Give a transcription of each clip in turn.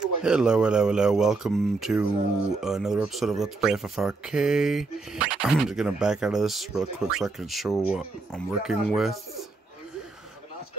Hello, hello, hello. Welcome to another episode of Let's Play FFRK. I'm just gonna back out of this real quick so I can show what I'm working with.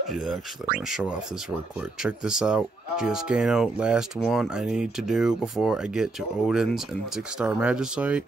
Yeah, actually, I'm gonna show off this real quick. Check this out. Geosgaeno, last one I need to do before I get to Odin's and 6 star Magicite.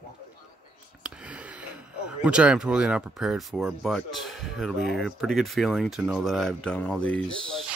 Which I am totally not prepared for, but it'll be a pretty good feeling to know that I've done all these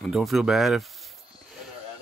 And don't feel bad if,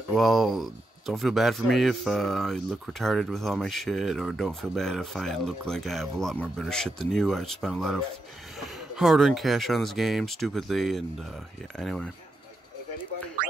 well, don't feel bad for me if uh, I look retarded with all my shit, or don't feel bad if I look like I have a lot more better shit than you. I spent a lot of hard-earned cash on this game, stupidly, and uh, yeah, anyway.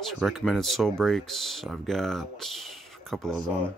So recommended soul breaks, I've got a couple of them.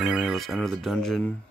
Anyway, let's enter the dungeon.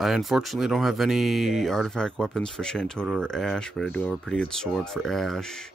I unfortunately don't have any artifact weapons for Shantotto or Ash, but I do have a pretty good sword for Ash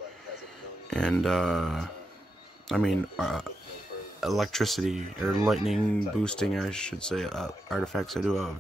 and uh, I mean uh, electricity or lightning boosting, I should say, uh, artifacts. I do have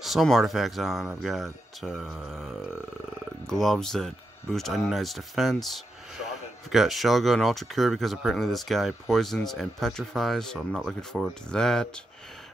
some artifacts on. I've got uh, gloves that boost unionized defense. I've got Shelga and Ultra Cure because apparently this guy poisons and petrifies, so I'm not looking forward to that.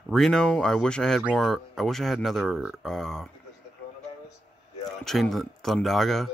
Reno, I wish I had more. I wish I had another uh, Chain Thundaga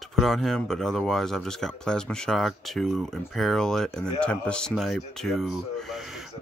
to put on him, but otherwise I've just got Plasma Shock to imperil it, and then Tempest Snipe to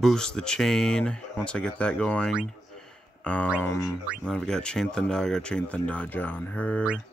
boost the chain once I get that going. Um, then I've got Chain Thundaga, Chain Thundaga on her.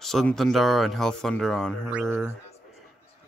Sudden Thundara and Hell Thunder on her.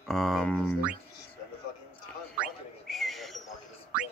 Um,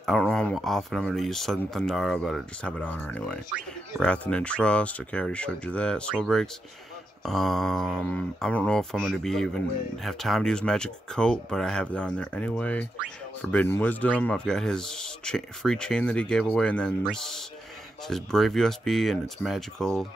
I don't know how often I'm going to use Sudden Thundara, but I just have it on her anyway. Wrath and Entrust, okay, I already showed you that. Soul Breaks. Um, I don't know if I'm going to be even have time to use Magic Coat, but I have it on there anyway. Forbidden Wisdom, I've got his cha free chain that he gave away, and then this is Brave USB, and it's magical.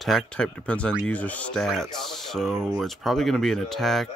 Attack type depends on the user's stats, so it's probably going to be an attack.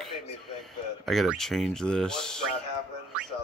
I gotta change this.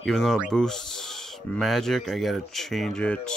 Even though it boosts magic, I gotta change it.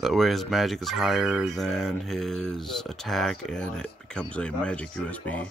That way his magic is higher than his attack and it becomes a magic USB.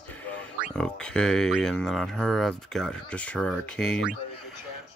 Okay, and then on her I've got just her arcane.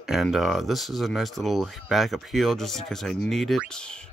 And uh, this is a nice little backup heal just in case I need it.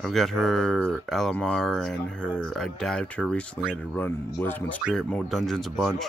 I've got her Alamar and her, I dived her recently, I had to run Wisdom and Spirit mode dungeons a bunch.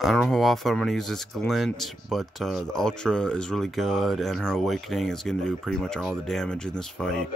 I don't know how often I'm going to use this Glint, but uh, the Ultra is really good and her Awakening is going to do pretty much all the damage in this fight.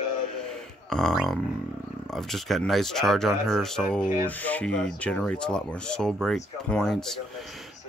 Um, I've just got nice charge on her, so she generates a lot more soul break points.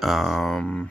Um,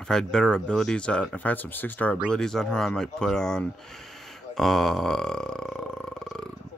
if I had better abilities, uh, if I had some six star abilities on her, I might put on. Uh,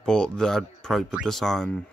bolt. I'd probably put this on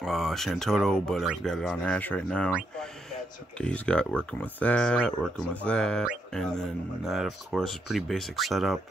uh, but I've got it on Ash right now. Okay, he's got working with that, working with that, and then that, of course, is pretty basic setup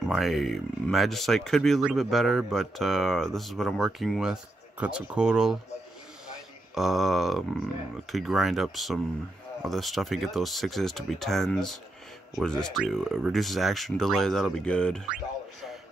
my Magicite could be a little bit better, but uh, this is what I'm working with. Quetzalcoatl. Um, could grind up some other stuff and get those sixes to be tens. What does this do? It reduces action delay, that'll be good.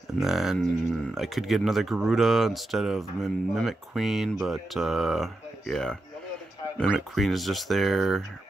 And then I could get another Garuda instead of Mimic Queen, but uh, yeah. Mimic Queen is just there.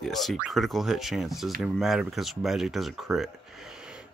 Yeah, see, critical hit chance doesn't even matter because magic doesn't crit.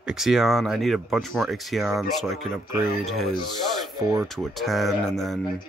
Ixion, I need a bunch more Ixion so I can upgrade his 4 to a 10, and then,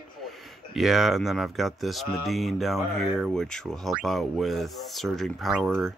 yeah, and then I've got this Madeen down here, which will help out with Surging Power.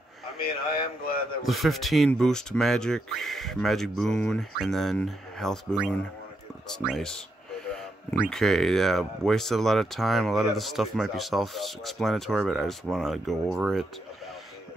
The 15 boost magic, magic boon, and then health boon. That's nice. Okay, yeah, wasted a lot of time. A lot of this stuff might be self-explanatory, but I just want to go over it.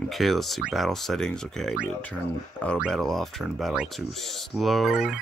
Okay, let's see, battle settings. Okay, I need to turn auto battle off, turn battle to slow.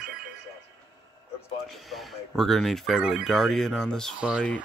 We're gonna need Fabulous Guardian on this fight.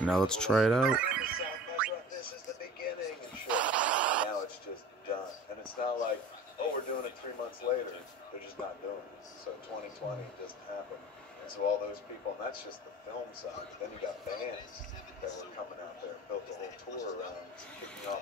Now let's try it out.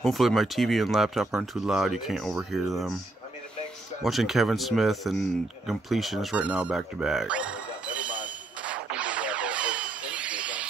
Hopefully my TV and laptop aren't too loud. You can't overhear them. Watching Kevin Smith and completions right now back to back.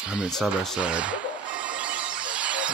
I mean, side by side.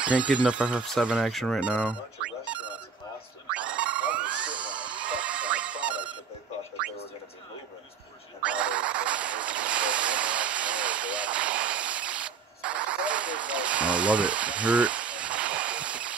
Can't get enough FF7 action right now.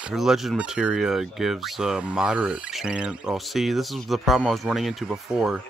Her legend materia gives a moderate chance. Oh, see, this is the problem I was running into before.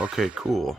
Okay, cool.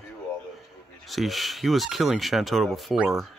See, he was killing Shantotto before.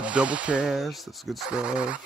That double cast. That's good stuff.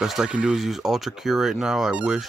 Best I can do is use Ultra Cure right now. I wish.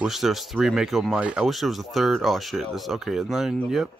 Wish there was three Mako Might. I wish there was a third. Oh shit. This okay. And then yep.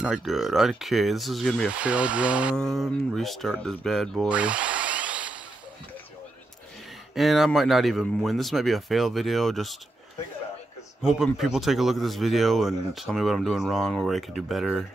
Not good. Okay, this is gonna be a failed run. Restart this bad boy. And I might not even win. This might be a fail video. Just hoping people take a look at this video and tell me what I'm doing wrong or what I could do better.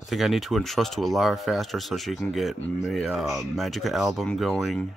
I think I need to entrust to Elarra faster so she can get me uh, Magicka album going.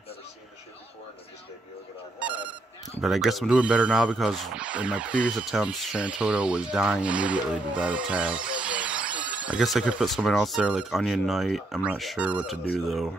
But I guess I'm doing better now because in my previous attempts, Shantotto was dying immediately to that attack. I guess I could put someone else there like Onion Knight. I'm not sure what to do though.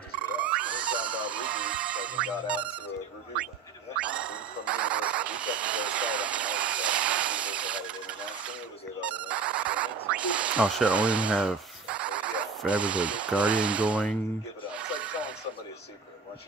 Oh shit, I only have Fabulous Guardian going.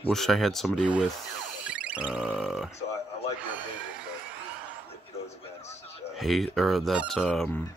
Wish I had somebody with uh hate or that um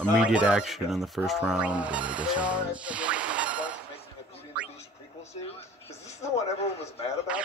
immediate action in the first round, I guess I don't. Is this the one everyone was mad about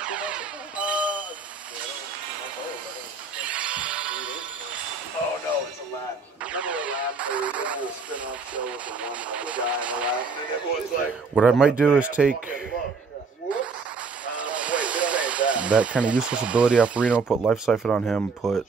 what I might do is take that kind of useless ability off Reno, put Life Siphon on him, put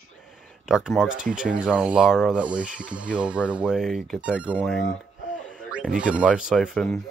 Dr. Mog's teachings on Lara, That way she can heal right away, get that going, and he can life siphon.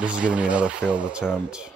This is going to be another failed attempt.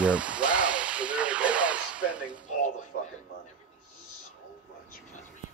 Yep.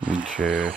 Okay.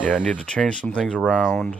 Yeah, I need to change some things around.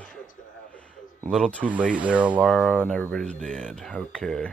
A little too late there, Elarra, and everybody's dead. Okay.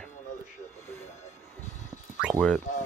Quit. Um,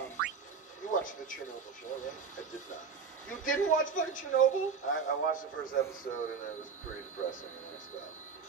you watched the Chernobyl show, right? I did not. You didn't watch fucking Chernobyl? I, I watched the first episode, and it was pretty depressing and stuff.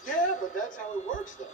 Yeah, but that's how it works, though.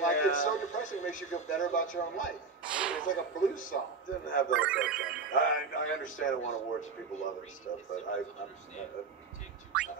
Like, yeah. it's so depressing, it makes you feel better about your own life. It's like a blues song. Didn't have that effect on me. I, I understand it won awards, people love it and stuff, but I, I'm,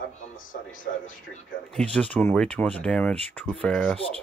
I, I'm on the sunny side of the street kind of. He's just doing way too much damage too fast.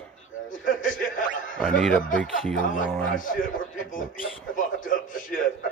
I need a big heal going. Shit where people eat fucked up shit.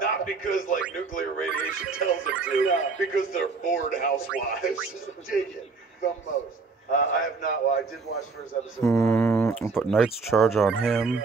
Not because like nuclear radiation tells them to, because they're bored housewives. Dig it the most. Uh, I have not. Well, I did watch first episode. Mm, I'll put Knight's Charge on him.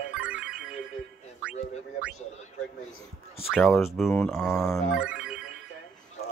Scholar's Boon on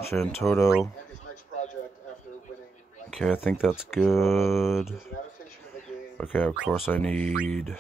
Shantotto. Okay, I think that's good. Okay, of course I need...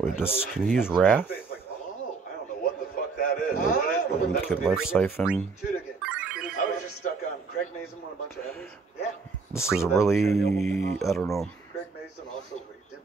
Wait, does, can he use Wrath? Nope. Get Life Siphon. This is really, I don't know,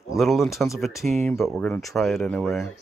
a little intense of a team, but we're going to try it anyway.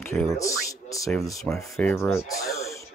Okay, let's save this to my favorites.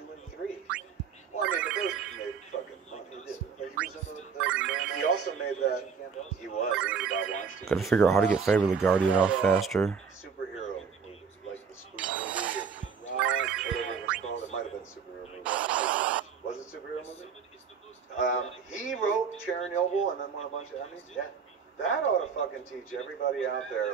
Gotta figure out how to get Faber the Guardian off faster.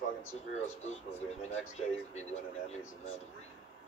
Fucking superhero spoof movie, and the next day you could be winning Emmys and then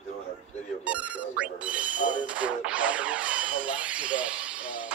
doing a video game show. I've never heard of. What is the The last of us, um,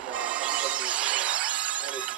in, energy.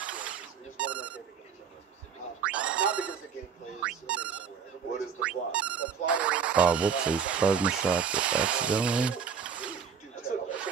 It is one of my favorite games ever. Um, not because the gameplay is amazing or whatever, but What it's- is the plot? the plot is Oh, whoopsies. Plasma shock accidentally. do That's tell. a, that's a,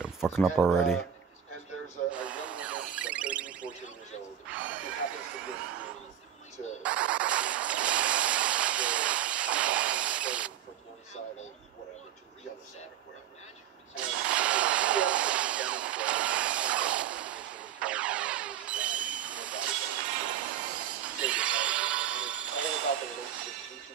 Yeah, I'm fucking up already.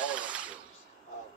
All of things. Um,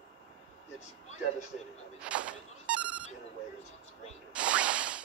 it's devastating do it in a way that's.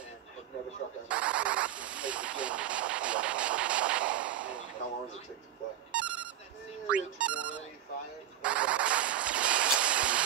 And I've never felt that way before. Game feel How long does it take to play? 25,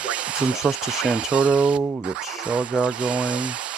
20 Some trust to Shantoto. Get Shelgar going.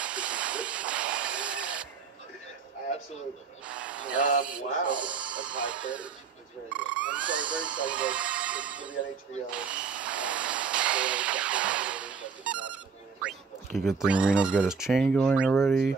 Good thing Reno's got his chain going already.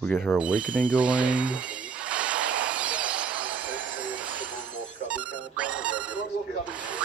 We get her awakening going.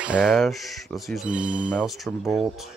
Ash. Let's use Maelstrom Bolt.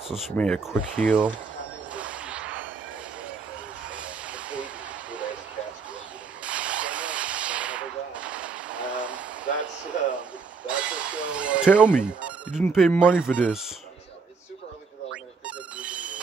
So this is gonna be a quick heal. Tell me, you didn't pay money for this. It's super early development. It could take years and years.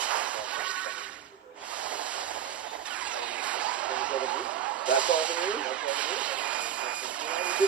That's all the news? That's all the news. Give it up to Mark. He brought you the news. Ah, we haven't done all the news. I think we're going left to- Have you seen the pictures of Kumail? Holy shit. Hopefully this breaks rage. I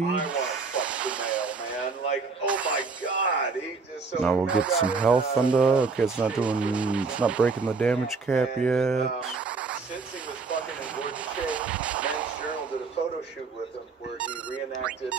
want to fuck Kumail, man. Like, oh my god. He just so Now we'll get some health under. Okay, it's not doing, it's not breaking the damage cap yet. um, since he was fucking in gorgeous shape, Men's Journal did a photo shoot with him where he reenacted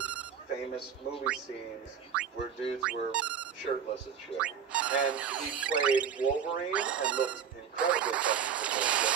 famous movie scenes where dudes were shirtless and shit. And he played Wolverine and looked incredibly fucking convincing.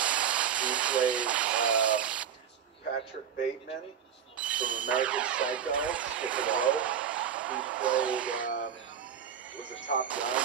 He played um, Patrick Bateman from American Psycho, Skip It Row. He played, um, was it Top Gun?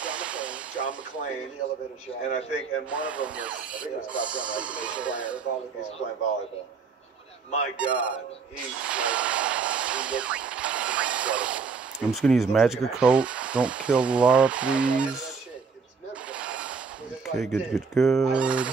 John McClane. John McClane. In the elevator shaft. And I think, and one of them was, I think it was Top Gun. I think he's playing volleyball. He's playing volleyball. My God, he's like, he incredible. I'm just gonna use Magica Coat. Don't kill Lara, please. Okay, good, good, good.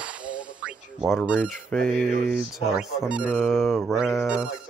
Water Rage fades. Hell Thunder, Wrath.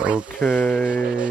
Okay.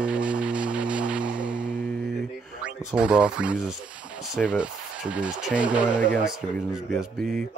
Let's hold off and use this. Save it to get his chain going against. of using his BSB.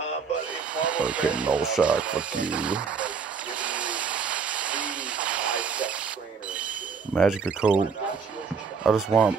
Okay, null shock. Fuck you. Magica Coat. I just want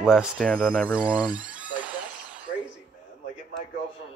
last stand on everyone. Like that's crazy, man. Like it might go from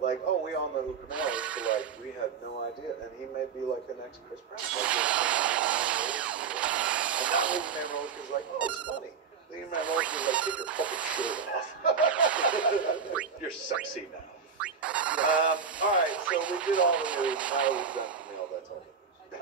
like, oh, we all know who Camaro is to like we had no idea, and he may be like the next Chris Brown. Like, and that like, oh, it's funny. Like, take your fucking shirt off. You're sexy now. Um, all right, so we did all the news. Done all.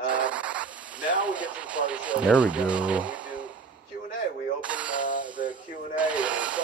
Um, now we get to the part show. There we go. We do Q and A. We open uh, the Q and A.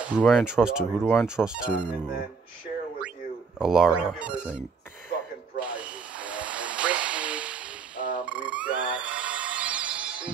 Who do I entrust to? Who do I entrust Um, and to? then share with you Elarra, I think.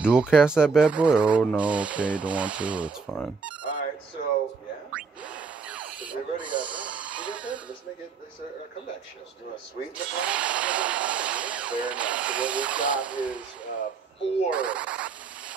Dual cast that bad boy? Oh no, okay, don't want to. It's fine. All right, so yeah, We already got that. We got that. Let's make it this our, our comeback show. You want to sweeten the pot? Fair enough. So what we've got is uh, four.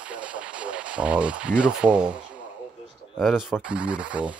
Then if I'm correct. Oh, that's beautiful. Unless you want to hold this till That is fucking beautiful.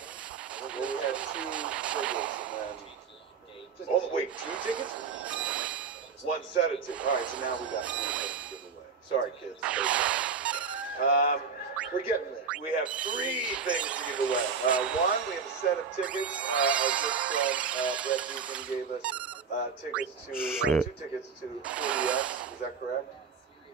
We're getting there. we have three things to give away. Uh, one, we have a set of tickets. Uh, our good friend uh, Brett Deacon gave us uh, tickets to uh, Shit. two tickets to 4DX. Is that correct?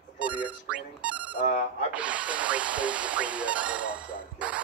The 4DX screening. Uh, I've been singing those plays for 4DX for a long time, kids.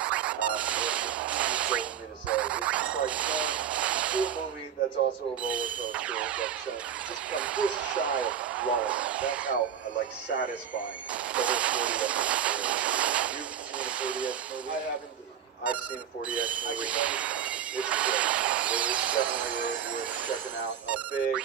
Um, it's just easy for me to say. It's like going to a movie that's also a roller coaster that's uh, just come just shy of blowing. That's how uh, like satisfying the whole 4DX experience. You've seen a 4DX movie? I have indeed. I've seen a 4DX I movie. you It's good. It is definitely worth, checking out. A big,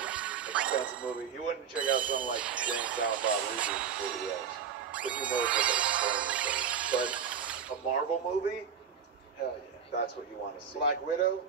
expensive movie. You wouldn't check out something like James Alba reboot 4DX. Because who knows what they're. But a Marvel movie, Hell yeah. that's what you want to see. Black Widow.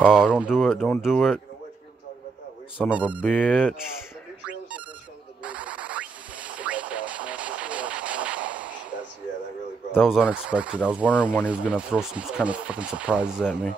Oh, don't do it. Don't do it. Son of a bitch. that was unexpected. I was wondering when he was gonna throw some kind of fucking surprises at me.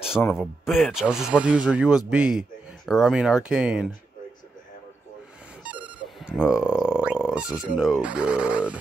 Son of a bitch. I was just about to use her USB. Or, I mean, arcane. She breaks into hammer cord and starts fucking Oh, this is no good.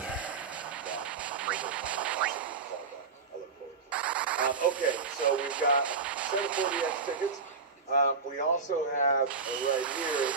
Um, okay, so we've got a set of 4DX tickets. Um, we also have uh, right here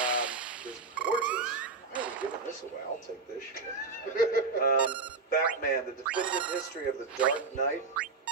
um, this gorgeous. Oh, we're giving this away. I'll take this shit. um, Batman: The Definitive History of the Dark Knight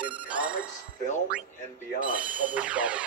in comics, film, and beyond.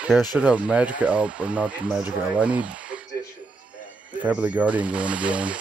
Okay, I should have Magic Elf, or not the Magic Elf. I need editions, man. Of the Guardian going again.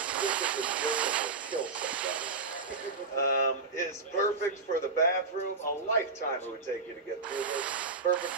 Um, is perfect for the bathroom. A lifetime it would take you to get through this. Perfect for a coffee table.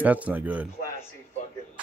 That's not good. Classy fucking uh,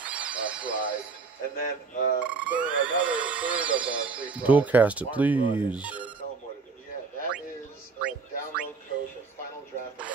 fries. And then uh, third, another third of our three fries. Dual cast it, Mark brought in please. here. Tell 'em what it is. Yeah, that is a download code for Final Draft 11.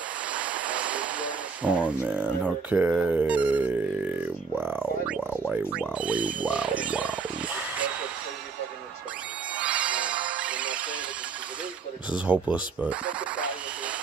Uh, Oh if you're in man, okay. Wow, wow, wow, wow, wow, wow. That's what's crazy fucking expensive. Um, I'm not saying that this is it is, but it's This is hopeless, but Think about what this is.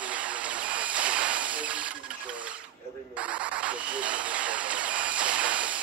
Every TV show, every movie, that's written in this program,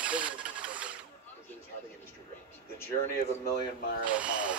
written in this program, because it is how the industry runs. The journey of a million mile miles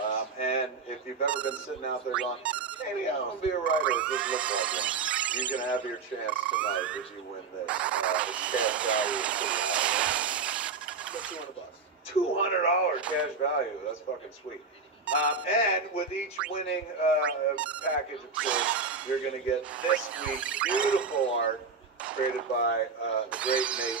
um, and if you've ever been sitting out there going, maybe I want to be a writer, just look like one. You have your chance tonight if you win this. Uh, cash value is pretty high. That's 200 bucks. Two hundred dollar cash value. That's fucking sweet. Um, and with each winning uh, package of course, you're gonna get this week's beautiful art created by uh, the great Nate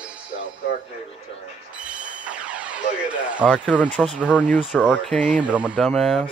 himself. Dark Knight Returns. Look at that. I could have entrusted her and used her arcane, but I'm a I've been dumbass.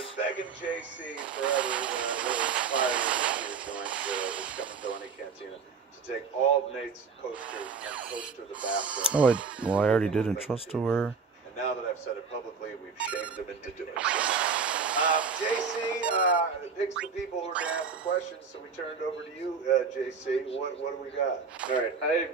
JC forever, uh, really inspired me to join the, the Coming Delaney Cantina to take all Nate's posters and poster the bathroom. Oh, I, well, I already did entrust to her. And now that I've said it publicly, we've shamed him into doing it. Um, JC uh, picks the people who are going to ask the questions, so we turn it over to you, uh, JC. What what do we got? All right, I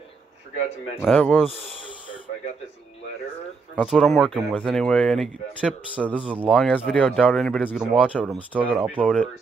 forgot to mention. That was- before we started, but I got this letter. From That's what I'm working with anyway. Any tips? Uh, this is a long ass video. I doubt anybody's gonna watch it, but I'm still gonna That'll be the upload it.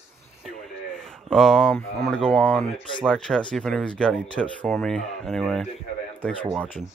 Um, I'm gonna go Uh, on I'm gonna try to Slack chat, see if anybody's got any tips for me. Um, Anyway, it didn't have thanks for anthrax in it, watching.